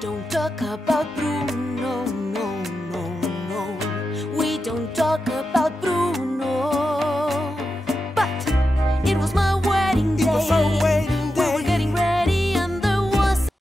don't talk about Bruce.